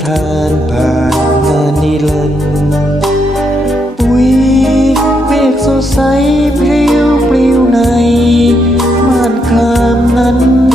than bài ngờ ni lần Ui việc sâu say riêu pliêu này màn khlam ngắn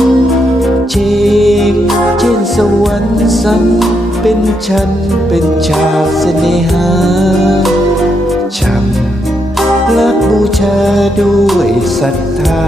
Chệt trên sâu ăn sắn bên chân bên chào sẽ nê hát ักบูชาด้วยศรัทธา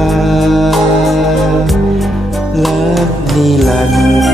และนิลันดร์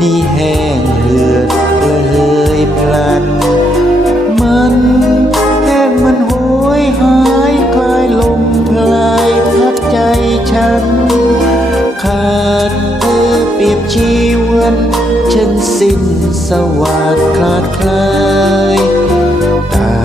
นี่แห้งเหือดระเหยพลัน มันแห้งมันโหยหายคลายลมพลายพัดใจฉัน ขาดเธอเปรียบชีวันฉันสิ้นสวัสดคลาดคลายตา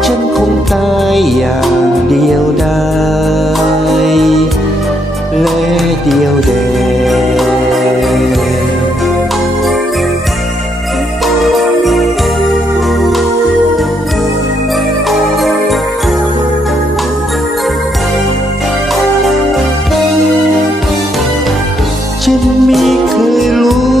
ฉันไม่เคยรู้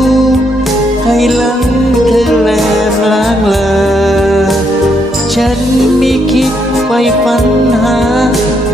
ให้หลังเธอแลมล้างลาฉันไม่คิดไปฝันหา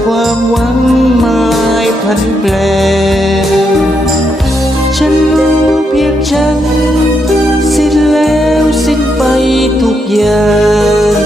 ความหวังมาลายพันแปล ฉันรู้เพียงฉัน สิ้นแล้วสิ้นไปทุกอย่าง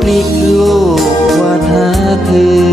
พลิกโลกวาหาเธอ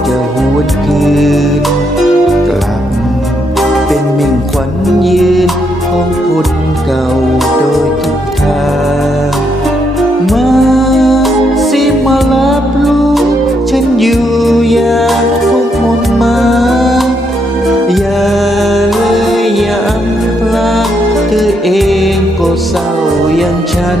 เศร้าอย่างฉัน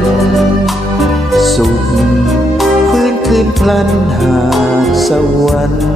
สุขฟื้นคืนพลันหากสวรรค์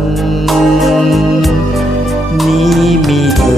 นี้มีเธอ